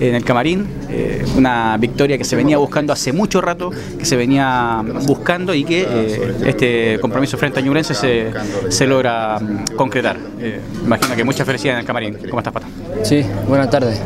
en el camarín, eh, una victoria que se venía buscando hace mucho rato, que se venía buscando y que eh, este compromiso frente a Ñublense se, se logra mm, concretar. Eh, imagino que mucha felicidad en el camarín. ¿Cómo estás, Pata? Sí, buenas tardes.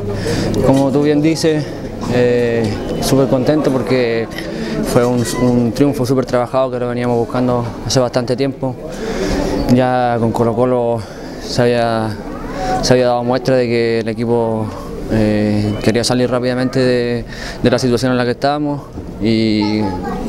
Como tú bien dices, súper contento porque fue un, un triunfo súper trabajado que lo veníamos buscando hace bastante tiempo. Ya con Colo Colo se había, se había dado muestra de que el equipo eh, quería salir rápidamente de, la situación en la que estábamos y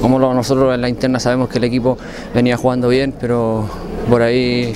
como nosotros en la interna sabemos que el equipo venía jugando bien, pero por ahí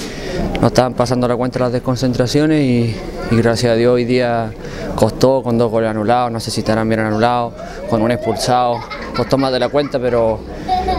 nos estaban pasando la cuenta las desconcentraciones y, y gracias a Dios hoy día costó con dos goles anulados, no sé si estarán bien anulados, con un expulsado, costó más de la cuenta, pero,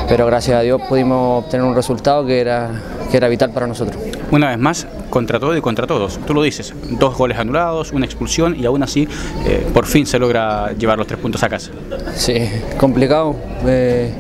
pero gracias a Dios pudimos obtener un resultado que era, que era vital para nosotros. Una vez más, contra todo y contra todos. Tú lo dices, dos goles anulados, una expulsión y aún así eh, por fin se logra llevar los tres puntos a casa. Sí, complicado. eh,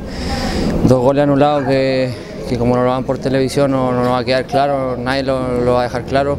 dos goles anulados que, como no lo van por televisión no, no va a quedar claro, nadie lo, lo va a dejar claro.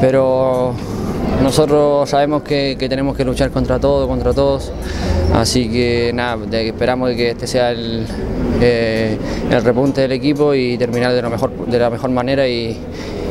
Pero nosotros sabemos que, que tenemos que luchar contra todo, contra todos. Así que nada, esperamos que este sea el, eh, el repunte del equipo y terminar de, lo mejor, de la mejor manera y,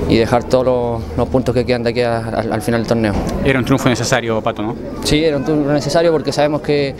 y dejar todos los, los puntos que quedan de aquí a- al- al final del torneo. Era un triunfo necesario, Pato, ¿no? Sí, era un turno necesario porque sabemos que,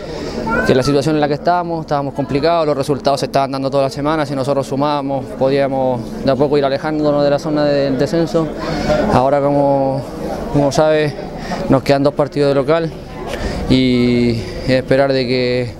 que la situación en la que estábamos, estábamos complicados, los resultados se estaban dando todas las semanas, si nosotros sumábamos podíamos de a poco ir alejándonos de la zona del descenso. Ahora, como, como sabes, nos quedan dos partidos de local y esperar de que,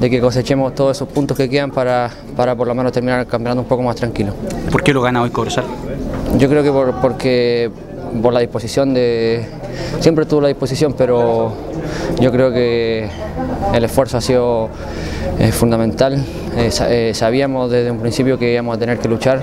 de que cosechemos todos esos puntos que quedan para, para por lo menos terminar el campeonato un poco más tranquilo. ¿Por qué lo gana hoy Cobresal? Yo creo que por, porque por la disposición de... Siempre tuvo la disposición, pero yo creo que el esfuerzo ha sido eh, fundamental. Eh, eh, sabíamos desde un principio que íbamos a tener que luchar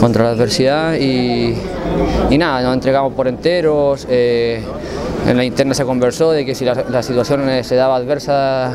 contra la adversidad y, y nada, nos entregamos por enteros. eh, en la interna se conversó de que si la, situación se daba adversa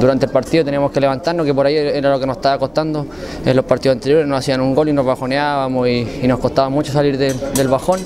durante el partido teníamos que levantarnos, que por ahí era lo que nos estaba costando. En los partidos anteriores nos hacían un gol y nos bajoneábamos y, nos costaba mucho salir de- del bajón.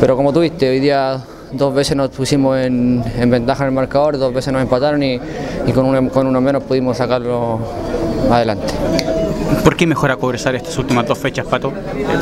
Pero como tú viste, hoy día dos veces nos pusimos en, en ventaja en el marcador, dos veces nos empataron y, con uno menos pudimos sacarlo adelante. ¿Por qué mejora Cobresal estas últimas dos fechas, Pato?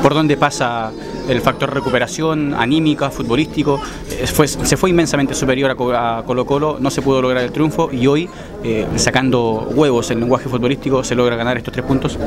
¿Por dónde pasa el factor recuperación anímica, futbolístico? Eh, se fue inmensamente superior a, Co- a Colo Colo, no se pudo lograr el triunfo y hoy, eh, sacando huevos en lenguaje futbolístico, se logra ganar estos tres puntos.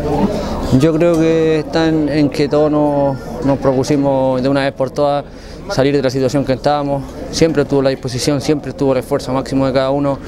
Yo creo que está en, en que todos nos, nos propusimos de una vez por todas salir de la situación que estábamos. Siempre tuvo la disposición, siempre tuvo el esfuerzo máximo de cada uno,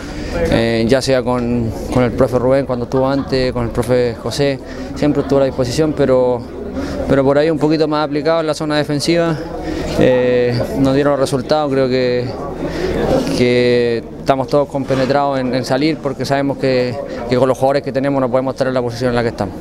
eh, ya sea con, con el profe Rubén cuando estuvo antes, con el profe José, siempre tuvo la disposición, pero, pero por ahí un poquito más aplicado en la zona defensiva. eh, nos dieron los resultados, creo que, que estamos todos compenetrados en, salir porque sabemos que con los jugadores que tenemos no podemos estar en la posición en la que estamos.